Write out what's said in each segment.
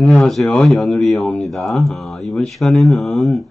안녕하세요. 연우리 영어입니다. 어, 이번 시간에는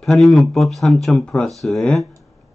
편의문법 3000 플러스의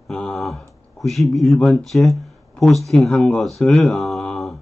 어, 91번째 포스팅 한 것을 어,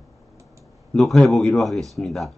녹화해 보기로 하겠습니다.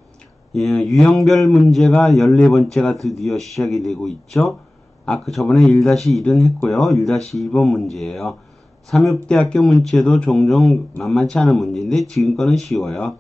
예, 유형별 문제가 14번째가 드디어 시작이 되고 있죠. 아까 저번에 1-1은 했고요. 1-2번 문제예요. 삼육대학교 문제도 종종 만만치 않은 문제인데 지금 거는 쉬워요.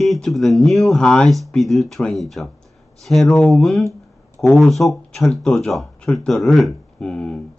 He took the new high-speed train이죠. 새로운 고속 철도죠. 철도를 음,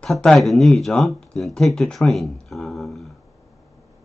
탔다 이런 얘기죠. Take the train. 아,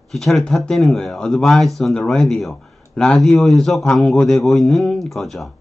기차를 탔다는 거예요. Advice on the radio. 라디오에서 광고되고 있는 거죠.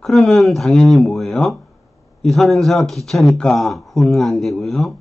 그러면 당연히 뭐예요? 이 선행사가 기차니까 후는 안 되고요.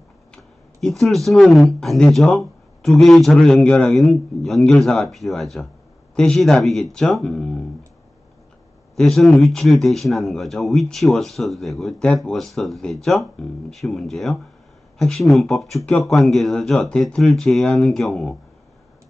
이틀 쓰면 안 되죠. 두 개의 절을 연결하기는 연결사가 필요하죠. 대시 답이겠죠. 음. 대신 위치를 대신하는 거죠. 위치 써도 되고요. 써도 되죠. 음, 쉬운 문제요. 핵심 문법 주격 관계에서죠. that를 제외하는 경우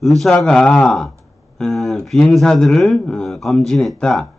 의사가 어, 비행사들을 어, 검진했다.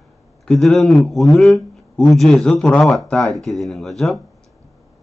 그들은 오늘 우주에서 돌아왔다. 이렇게 되는 거죠.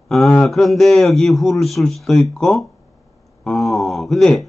아, 그런데 여기 who를 쓸 수도 있고, 어, 근데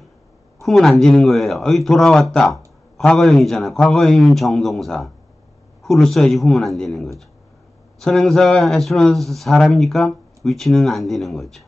who는 안 되는 거예요. 여기 돌아왔다. 과거형이잖아. 과거형이면 정동사. Who를 써야지 who는 안 되는 거죠. 선행사가 에스트로나스 사람이니까 위치는 안 되는 거죠.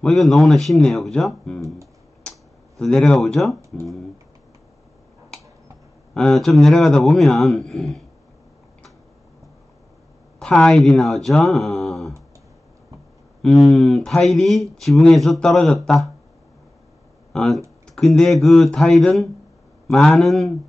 뭐 이건 너무나 쉽네요. 그죠? 음. 또 내려가 보죠. 음. 아, 좀 내려가다 보면 타일이 나오죠. 어. 음, 타일이 지붕에서 떨어졌다. 어, 근데 그 타일은 많은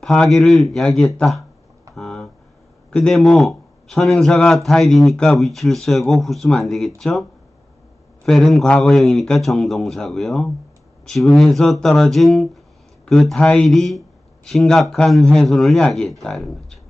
파괴를 야기했다. 아, 근데 뭐 선행사가 타일이니까 위치를 쓰고 후 쓰면 안 되겠죠? 펠은 과거형이니까 정동사고요. 지붕에서 떨어진 그 타일이 심각한 훼손을 야기했다 이런 거죠.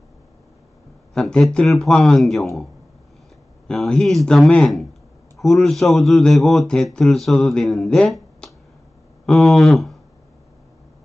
다음 that를 포함한 경우 어, he is the man who를 써도 되고 that를 써도 되는데 어,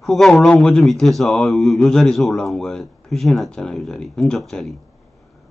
후가 올라온 거죠 밑에서 요, 요 자리에서 올라온 거예요 표시해 놨잖아요 요 자리. 흔적 자리.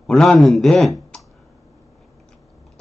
올라왔는데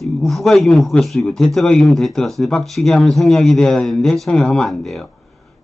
후가 이기면 후가 쓰이고 데트가 이기면 데트가 쓰이고 빡치게 하면 생략이 돼야 되는데 생략하면 안 돼요.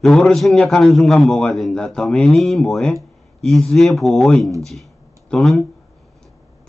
요거를 생략하는 순간 뭐가 된다? 더맨이 뭐에? is의 보어인지 또는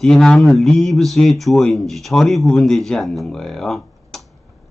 나오는 leaves의 주어인지 절이 구분되지 않는 거예요.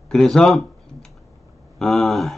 그래서 어,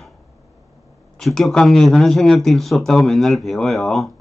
주격 강령에서는 생략될 수 없다고 맨날 배워요.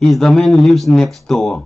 Is the man lives next door.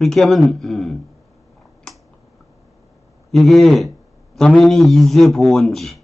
이렇게 하면 음, 이게 the man이 is의 보어인지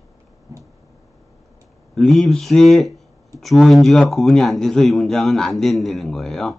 lives의 주어인지가 구분이 안 돼서 이 문장은 안 된다는 거예요.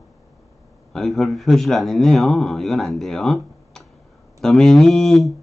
아, 별 표시를 안 했네요. 이건 안 돼요. the man이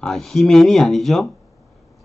아, 히맨이 아니죠?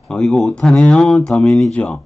어, 이거 오타네요. 더맨이죠.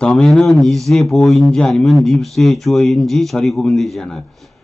더맨은 이스의 보호인지 아니면 립스의 주어인지 절이 구분되지 않아요.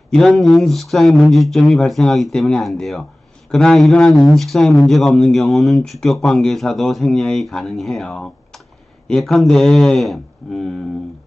이런 인식상의 문제점이 발생하기 때문에 안 돼요. 그러나 일어난 인식상의 문제가 없는 경우는 주격 관계사도 생략이 가능해요. 예컨대 음,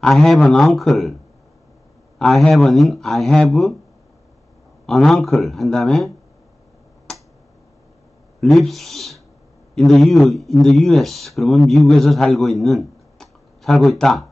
I have an uncle. I have an I have an uncle 한 다음에 lives in the U in the US 그러면 미국에서 살고 있는 살고 있다.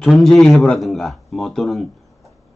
존재의 해부라든가 뭐 또는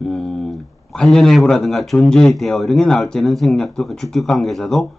음, 관련의 해부라든가 존재의 대어 이런 게 나올 때는 생략도 그 주격 관계사도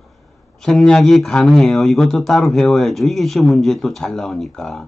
생략이 가능해요. 이것도 따로 배워야죠. 이게 시험 문제에 또 잘 나오니까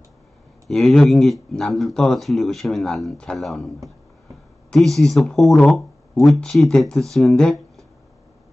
예외적인 게 남들 떨어뜨리고 시험에 잘 나오는 거죠. This is the photo which that 쓰는데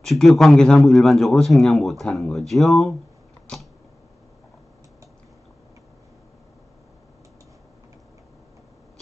주격 관계사는 일반적으로 생략 못하는 거지요.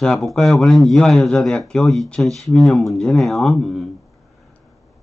자, 볼까요? 이번엔 이화여자대학교 2012년 문제네요. 음.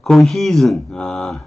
cohesion, 아,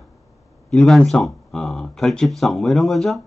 일관성, 어, 결집성, 뭐 이런 거죠?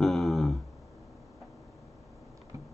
어,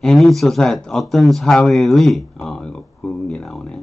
any society, 어떤 사회의, 어, 이거 그런 게 나오네.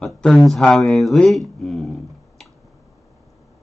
어떤 사회의, 음,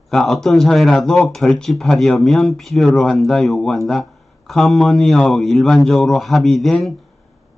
가 어떤 사회라도 결집하려면 필요로 한다, 요구한다. commonly 일반적으로 합의된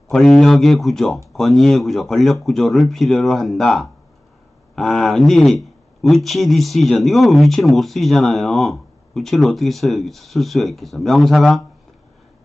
권력의 구조, 권위의 구조, 권력 구조를 필요로 한다. 아, 근데 which decision 이거 위치를 못 쓰이잖아요. 위치를 어떻게 쓸, 쓸 수가 있겠어? 명사가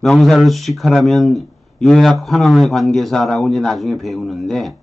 명사를 수식하라면 요약 환원의 관계사라고 이제 나중에 배우는데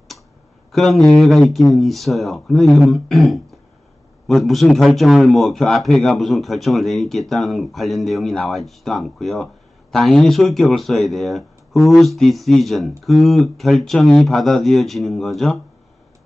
그런 예외가 있기는 있어요. 그런데 이건 뭐 무슨 결정을 뭐 겨- 앞에가 무슨 결정을 내리겠다는 관련 내용이 나와 있지도 않고요. 당연히 소유격을 써야 돼요. Whose decision 그 결정이 받아들여지는 거죠.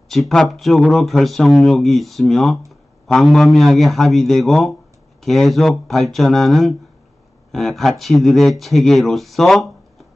집합적으로 결정력이 있으며 광범위하게 합의되고 계속 발전하는 에, 가치들의 체계로서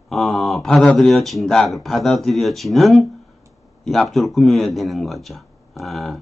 어, 받아들여진다. 받아들여지는 이 앞쪽을 꾸며야 되는 거죠. 아,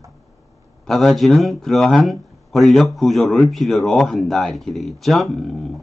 받아지는 그러한 권력 구조를 필요로 한다. 이렇게 되겠죠. 음.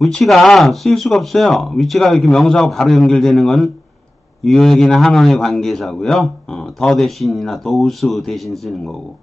위치가 쓰일 수가 없어요. 위치가 이렇게 명사하고 바로 연결되는 건 유역이나 한원의 관계사고요. 어, 더 대신이나 도우스 대신 쓰는 거고.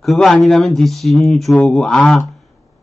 그거 아니라면 디스인이 주어고 아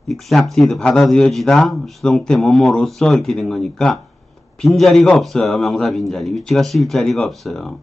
accepted 받아들여지다 수동태 뭐뭐로써 이렇게 된 거니까 빈자리가 없어요. 명사 빈자리. 위치가 쓰일 자리가 없어요.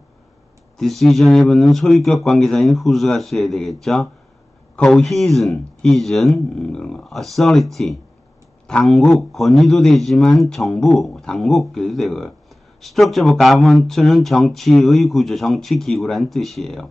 decision에 붙는 소유격 관계사인 whose가 써야 되겠죠. cohesion, hesion, 음, authority, 당국, 권위도 되지만 정부, 당국, 그래도 되고요. of government는 정치의 구조, 정치 기구란 뜻이에요.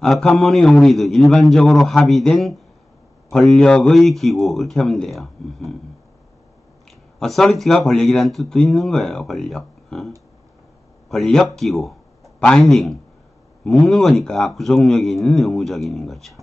아, commonly 일반적으로 합의된 권력의 기구, 이렇게 하면 돼요. authority가 권력이라는 뜻도 있는 거예요, 권력. 어? 권력 기구, binding, 묶는 거니까 구속력이 있는 의무적인 거죠.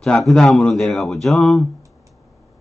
자, 그 다음으로 내려가 보죠.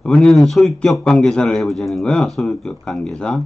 이번에는 소유격 관계사를 해보자는 거예요. 소유격 관계사.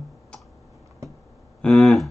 에,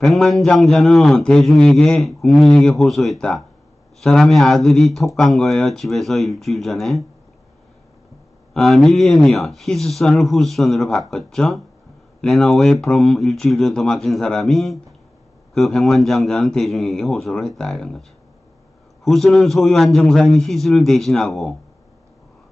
백만장자는 대중에게 국민에게 호소했다. 사람의 아들이 톡 간 거예요. 집에서 일주일 전에. 아, 밀리언이요. 히스 선을 후스 선으로 바꿨죠. away from 일주일 전 도망친 사람이 그 백만장자는 대중에게 호소를 했다. 이런 거죠. 후스는 소유 한 정사인 히스를 대신하고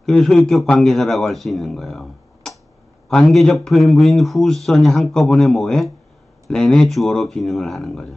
그게 소유격 관계사라고 할 수 있는 거예요. 관계적 표현부인 후선이 한꺼번에 뭐해? 렌의 주어로 기능을 하는 거죠.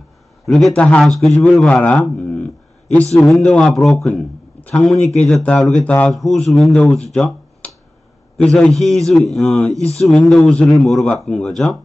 Look at the house. 그 집을 봐라. 음. Its window are broken. 창문이 깨졌다. Look at the house. Whose windows죠? 그래서 his, 어, its windows를 뭐로 바꾼 거죠?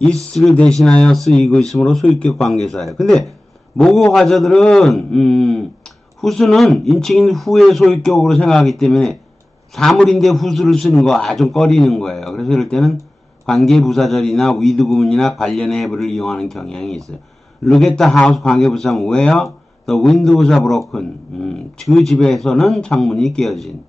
is를 대신하여 쓰이고 있으므로 소유격 관계사예요. 근데 모국 화자들은 음, 후수는 인칭인 후의 소유격으로 생각하기 때문에 사물인데 후수를 쓰는 거 아주 꺼리는 거예요. 그래서 이럴 때는 관계부사절이나 위드 구문이나 관련의 해부를 이용하는 경향이 있어요. Look at the house 관계부사는 where the windows are broken. 음, 그 집에서는 창문이 깨어진.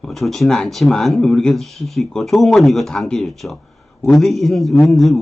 뭐 좋지는 않지만 이렇게 쓸 수 있고 좋은 건 이거 단계 좋죠. With, in,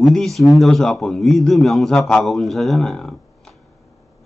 with, these windows upon with 명사 과거분사잖아요.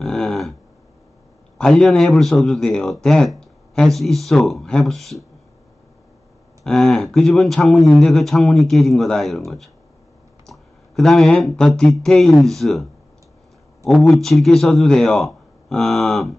에, 관련 앱을 써도 돼요. that has 있어 have 에, 그 집은 창문이 있는데 그 창문이 깨진 거다 이런 거죠. 그 다음에 the details of 이렇게 써도 돼요. 어,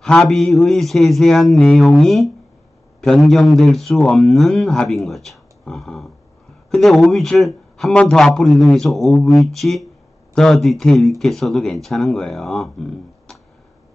합의의 세세한 내용이 변경될 수 없는 합의인 거죠. 어허. 근데 오비치를 한 번 더 앞으로 이동해서 오비치 더 디테일 이렇게 써도 괜찮은 거예요. 음.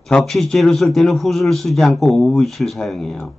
격시제로 쓸 때는 후수를 쓰지 않고 오비치를 사용해요.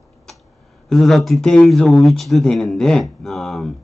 그래서 더 디테일즈 오비치도 되는데 어,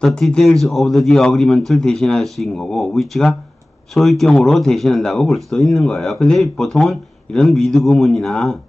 the details of the agreement를 대신할 수 있는 거고 which가 소유격으로 대신한다고 볼 수도 있는 거예요. 근데 보통은 이런 위드 구문이나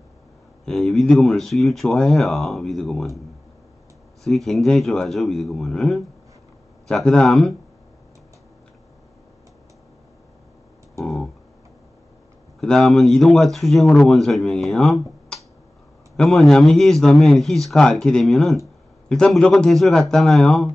예, 위드 구문을 쓰길 좋아해요. 위드 구문. 쓰기 굉장히 좋아하죠. 위드 구문을. 자, 그 다음. 어. 그 다음은 이동과 투쟁으로 본 설명이에요. 그 뭐냐면 he is the man, his car 이렇게 되면은 일단 무조건 대수를 갖다 놔요.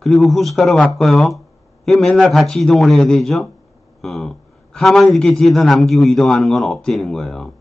그리고 후스카로 바꿔요. 이게 맨날 같이 이동을 해야 되죠. 어. 카만 이렇게 뒤에다 남기고 이동하는 건 없다는 거예요.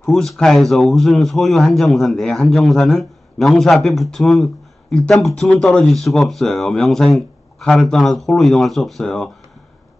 후스카에서 후스는 소유 한정사인데 한정사는 명사 앞에 붙으면 일단 붙으면 떨어질 수가 없어요. 명사인 카를 떠나서 홀로 이동할 수 없어요.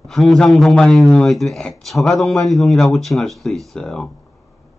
항상 동반 이동하기 때문에 액처가 동반 이동이라고 칭할 수도 있어요.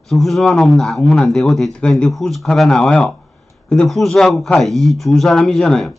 그래서 후수만 오면 안 되고 데이트가 있는데 후스카가 나와요. 근데 후수하고 카 이 두 사람이잖아요.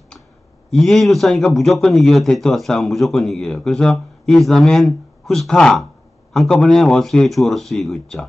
2대1로 싸니까 무조건 이겨요. 데트와 싸움 무조건 이겨요. 그래서 man whose car 한꺼번에 워스의 주어로 쓰이고 있죠.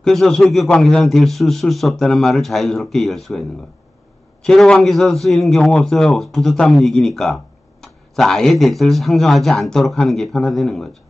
그래서 소유격 관계사는 될 수, 쓸 수 없다는 말을 자연스럽게 이해할 수가 있는 거예요. 제로 관계사 쓰이는 경우가 없어요. 붙었다면 이기니까. 그래서 아예 데이터를 상정하지 않도록 하는 게 편하다는 거죠.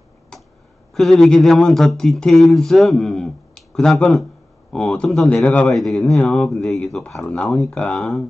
그래서 이렇게 되면 더 디테일스, 음, 그 다음 거는, 어, 좀 더 내려가 봐야 되겠네요. 근데 이게 또 바로 나오니까.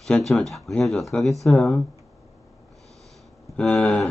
귀찮지만 자꾸 해야지 어떡하겠어요. 에,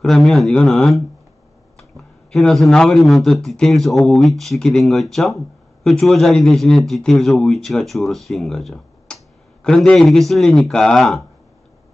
그러면 이거는 해라서 나버리면 또 details of which 이렇게 된 거 있죠? 그 주어 자리 대신에 details of which가 주어로 쓰인 거죠. 그런데 이렇게 쓸리니까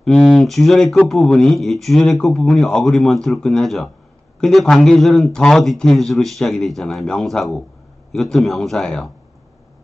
음, 주절의 끝부분이 이 주절의 끝부분이 어그리먼트로 끝나죠. 근데 관계절은 더 디테일스로 시작이 되잖아요. 명사고. 이것도 명사예요.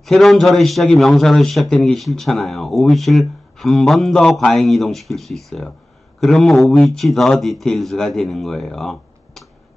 새로운 절의 시작이 명사로 시작되는 게 싫잖아요. 오비치를 한 번 더 과행 이동시킬 수 있어요. 그러면 오비치 더 디테일스가 되는 거예요.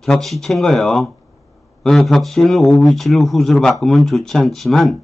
격시체인 거예요. 어, 격시는 오비치를 후수로 바꾸면 좋지 않지만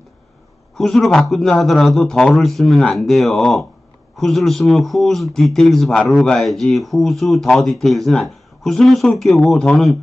후수로 바꾼다 하더라도 더를 쓰면 안 돼요. 후수를 쓰면 후수 디테일스 바로 가야지 후수 더 디테일스는 안 후수는 소유격이고 더는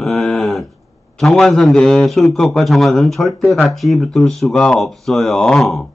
에, 정관사인데 소유격과 정관사는 절대 같이 붙을 수가 없어요.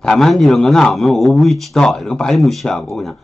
다만 이런 거 나오면 오브이치 더 이런 거 빨리 무시하고 그냥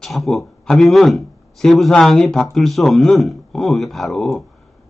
자꾸 합의문 세부사항이 바뀔 수 없는 어 이게 바로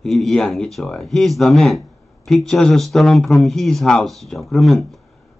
이해하는 게 좋아요. He's the man. Pictures are stolen from his house죠. 그러면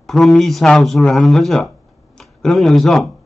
from his house를 하는 거죠. 그러면 여기서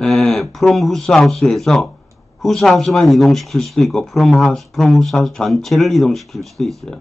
에, from whose house에서 whose house만 이동시킬 수도 있고 from house, from whose house 전체를 이동시킬 수도 있어요.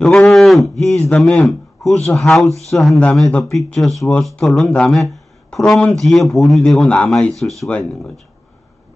요거는 he is the man whose house 한 다음에 the pictures were stolen 다음에 from은 뒤에 보류되고 남아 있을 수가 있는 거죠.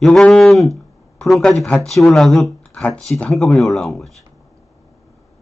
요거는 from까지 같이 올라서 같이 한꺼번에 올라온 거죠.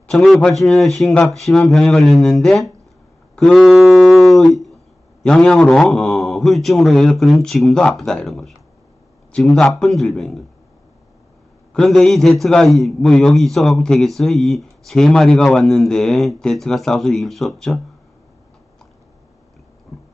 1980년에 심각 심한 병에 걸렸는데 그 영향으로 어, 후유증으로 인해서 그는 지금도 아프다 이런 거죠. 지금도 아픈 질병인 거죠. 그런데 이 데트가 이- 뭐 여기 있어갖고 되겠어요? 이 세 마리가 왔는데 데트가 싸워서 이길 수 없죠.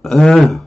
에.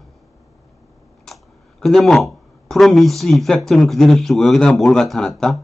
근데 뭐 프로미스 이펙트는 그대로 쓰고 여기다가 뭘 갖다 놨다?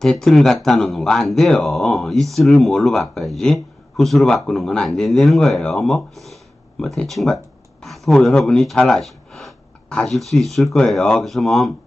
데트를 갖다 놓는 거 안 돼요. 이스를 뭘로 바꿔야지 후수로 바꾸는 건 안 된다는 거예요. 뭐, 뭐 대충 봐- 봐도 여러분이 잘 아실 아실 수 있을 거예요. 그래서 뭐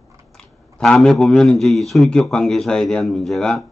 다음에 보면 이제 이 소유격 관계사에 대한 문제가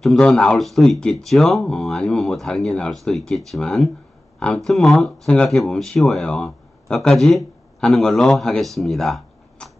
좀 더 나올 수도 있겠죠. 어, 아니면 뭐 다른 게 나올 수도 있겠지만 아무튼 뭐 생각해 보면 쉬워요. 여기까지 하는 걸로 하겠습니다.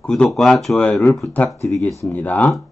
구독과 좋아요를 부탁드리겠습니다.